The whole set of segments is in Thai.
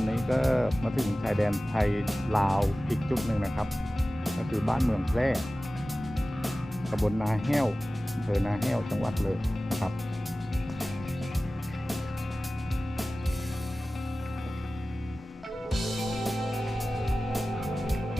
อนนี้ก็มาถึงชายแดนไทยลาวอีกจุดหนึ่งนะครับ ก็คือบ้านเมืองแพร่ตำบลนาแห้วอำเภอนาแห้วจังหวัดเลยนะครับ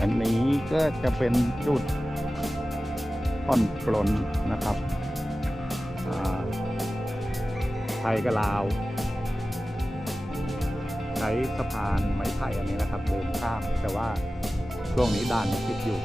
อันนี้ก็จะเป็นจุดผ่อนปลนนะครับไทยกับลาว ใช้สะพานไม้ไผ่อันนี้นะครับเดินข้าม แต่ว่าช่วงนี้ด่านยังปิดอยู่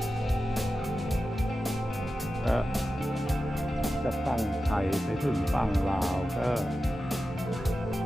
ก็จะตั้งไทยไปถึงฝั่งลาวก็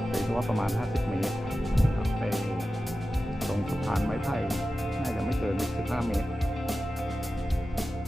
ไปทั่วประมาณ 50 เมตรนะครับไปตรงสะพานไม้ไผ่น่าจะไม่เกิน 15 เมตร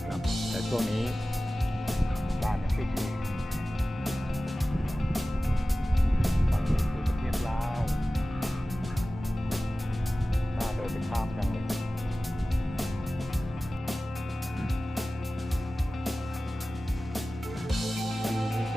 ครับแต่ช่วงนี้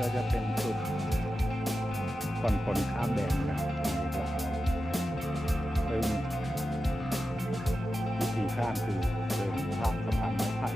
ก็จะเป็นจุดก่อนคนข้ามแดนนะครับตรงนี้ก็ซึ่งวิธีข้ามคือเดินข้ามสะพานไม้ไผ่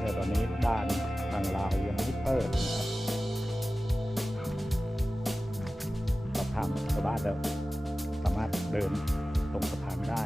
แต่ตอนนี้ด้านทางลาวยังไม่เปิดนะครับสอบถามชาวบ้านแล้วสามารถเดินตรงสะพานได้